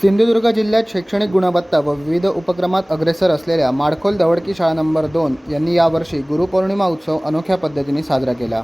सिंधुदुर्ग जिल्ह्यात शैक्षणिक गुणवत्ता व विविध उपक्रमात अग्रेसर असलेल्या माडखोल दवडकी शाळा नंबर दोन यांनी यावर्षी गुरुपौर्णिमा उत्सव अनोख्या पद्धतीने साजरा केला.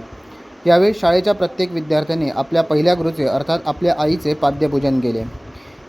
यावेळी शाळेच्या प्रत्येक विद्यार्थ्यांनी आपल्या पहिल्या गुरुचे अर्थात आपल्या आईचे पाद्यपूजन केले.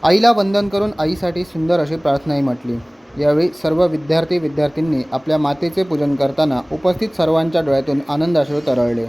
आईला वंदन करून आईसाठी सुंदर अशी प्रार्थनाही म्हटली. यावेळी सर्व विद्यार्थी विद्यार्थ्यांनी आपल्या मातेचे पूजन करताना उपस्थित सर्वांच्या डोळ्यातून आनंदाश्रू तरळले.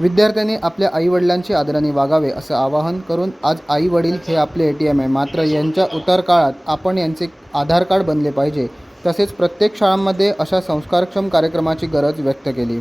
विद्यार्थ्यांनी आपल्या आईवडिलांशी आदराने वागावे असं आवाहन करून आज आई वडील हे आपले ए टी एम आहे. मात्र यांच्या उतार काळात आपण यांचे आधार कार्ड बनले पाहिजे. तसेच प्रत्येक शाळांमध्ये अशा संस्कारक्षम कार्यक्रमाची गरज व्यक्त केली.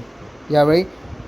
यावेळी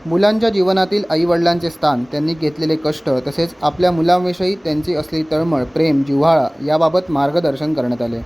मुलांच्या जीवनातील आईवडिलांचे स्थान त्यांनी घेतलेले कष्ट तसेच आपल्या मुलांविषयी त्यांची असलेली तळमळ प्रेम जिव्हाळा याबाबत मार्गदर्शन करण्यात आले.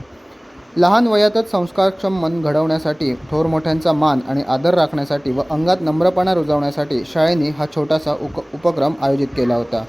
लहान वयातच संस्कारक्षम मन घडवण्यासाठी थोर मोठ्यांचा मान आणि आदर राखण्यासाठी व अंगात नम्रपणा रुजवण्यासाठी शाळेने हा छोटासा उक उपक्रम आयोजित केला होता.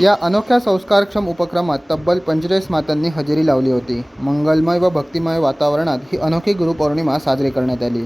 या अनोख्या संस्कारक्षम उपक्रमात तब्बल पंचेचाळीस मातांनी हजेरी लावली होती. मंगलमय व भक्तिमय वातावरणात ही अनोखी गुरुपौर्णिमा साजरी करण्यात आली.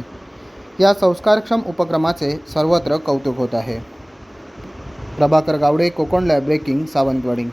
या संस्कारक्षम उपक्रमाचे सर्वत्र कौतुक होत आहे. Prabhakar Gawade Konkan lab breaking Sawantwadi.